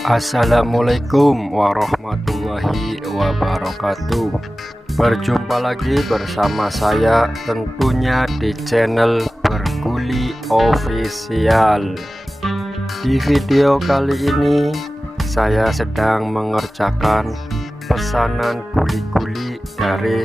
Assalamualaikum warahmatullahi wabarakatuh. Berjumpa lagi bersama saya tentunya di channel Berguli Official. Di video kali ini saya sedang mengerjakan pesanan guli-guli dari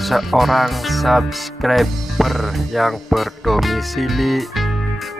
seorang subscriber yang berdomisili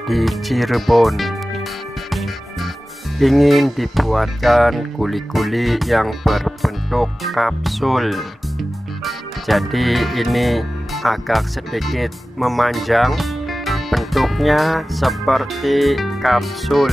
di Cirebon ingin dibuatkan guli-guli yang berbentuk kapsul. Jadi ini agak sedikit memanjang bentuknya seperti kapsul.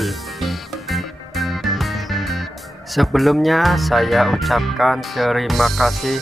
Sebelumnya saya ucapkan terima kasih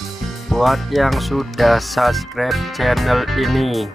buat yang sudah subscribe channel ini.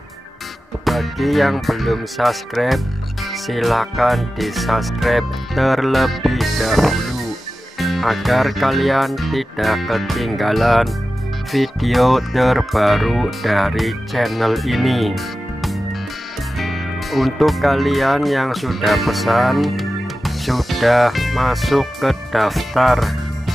Bagi yang belum subscribe silakan di subscribe terlebih dahulu agar kalian tidak ketinggalan video terbaru dari channel ini. Untuk kalian yang sudah pesan sudah masuk ke daftar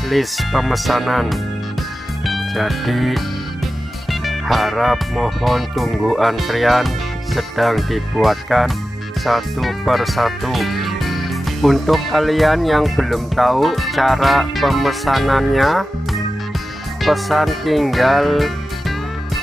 list pemesanan. Jadi harap mohon tunggu antrian sedang dibuatkan satu persatu untuk kalian yang belum tahu cara pemesanannya pesan tinggal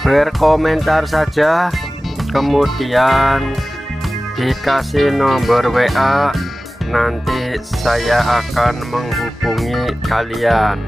berkomentar saja. Kemudian dikasih nomor WA nanti saya akan menghubungi kalian.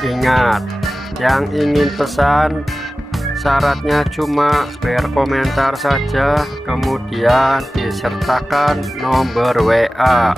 Ingat yang ingin pesan syaratnya cuma berkomentar saja kemudian disertakan nomor WA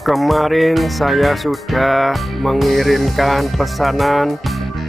kemarin saya sudah mengirimkan pesanan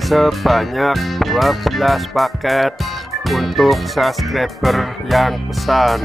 sebanyak 12 paket untuk subscriber yang pesan.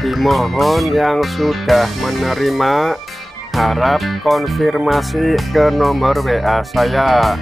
Dimohon yang sudah menerima harap konfirmasi ke nomor WA saya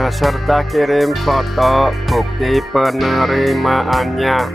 beserta kirim foto bukti penerimaannya.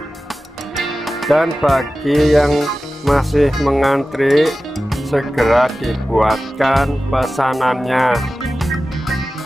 Dan bagi yang masih mengantri segera dibuatkan pesanannya.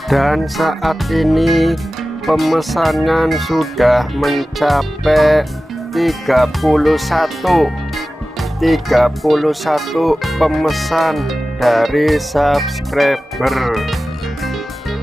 Dan saat ini pemesanan sudah mencapai 31 31 pemesan dari subscriber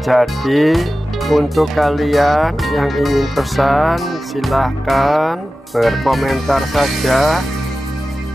jadi untuk kalian yang ingin pesan silahkan berkomentar saja.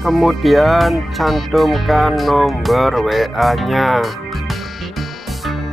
Kemudian cantumkan nomor WA nya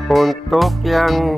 untuk yang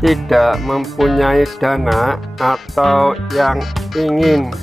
tidak mempunyai dana atau yang ingin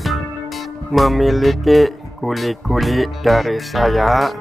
memiliki guli-guli dari saya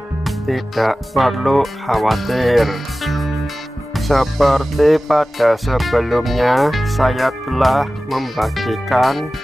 tidak perlu khawatir seperti pada sebelumnya, saya telah membagikan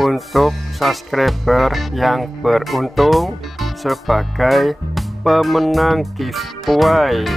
untuk subscriber yang beruntung sebagai pemenang giveaway.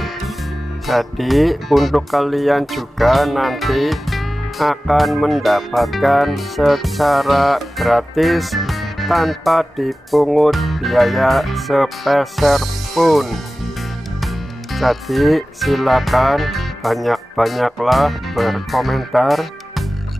Jadi, untuk kalian juga nanti akan mendapatkan secara gratis tanpa dipungut biaya sepeser pun jadi silakan banyak-banyaklah berkomentar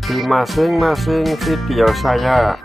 di masing-masing video saya.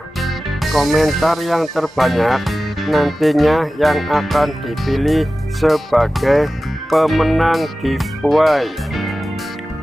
Komentar yang terbanyak nantinya yang akan dipilih sebagai pemenang giveaway.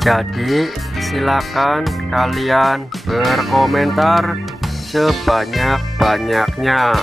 Jadi silakan kalian berkomentar sebanyak-banyaknya.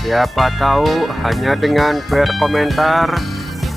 Siapa tahu hanya dengan berkomentar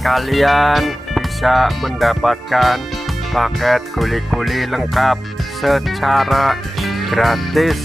kalian bisa mendapatkan paket guli-guli lengkap secara gratis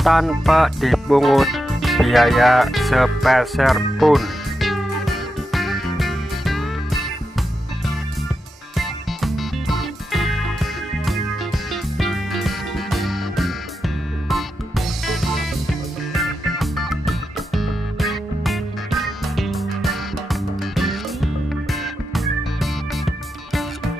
tanpa dipungut biaya sepeser pun